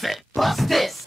Bust it. Bust this.